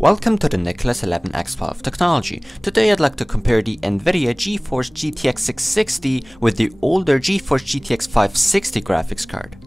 Welcome to the Nicolas 11 X12 technology. Today I'd like to compare the Nvidia GeForce GTX 660 with the older GeForce GTX 560 graphics card.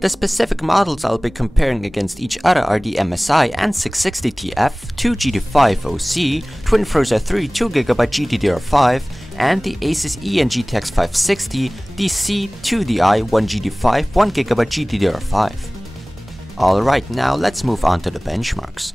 The specific models I'll be comparing against each other are the MSI and 660TF, 2GD5 OC, Twin Frozr 3 2GB GDDR5, and the Asus EN GTX 560, the C2DI 1GD5 1GB GDDR5. Alright, now let's move on to the benchmarks.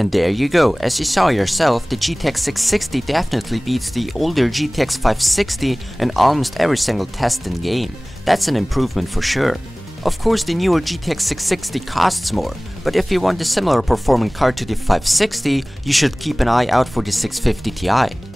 And there you go, as you saw yourself, the GTX 660 definitely beats the older GTX 560 in almost every single test in game. That's an improvement for sure. Of course the newer GTX 660 costs more, but if you want a similar performing card to the 560, you should keep an eye out for the 650 Ti.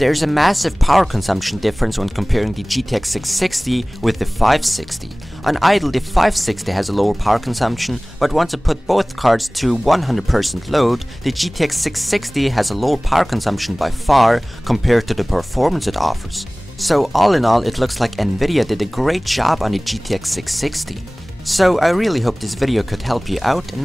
There's a massive power consumption difference when comparing the GTX 660 with the 560. On idle the 560 has a lower power consumption, but once you put both cards to 100% load, the GTX 660 has a lower power consumption by far compared to the performance it offers. So all in all it looks like Nvidia did a great job on the GTX 660. So I really hope this video could help you out and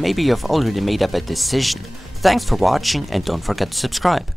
maybe you've already made up a decision. Thanks for watching and don't forget to subscribe.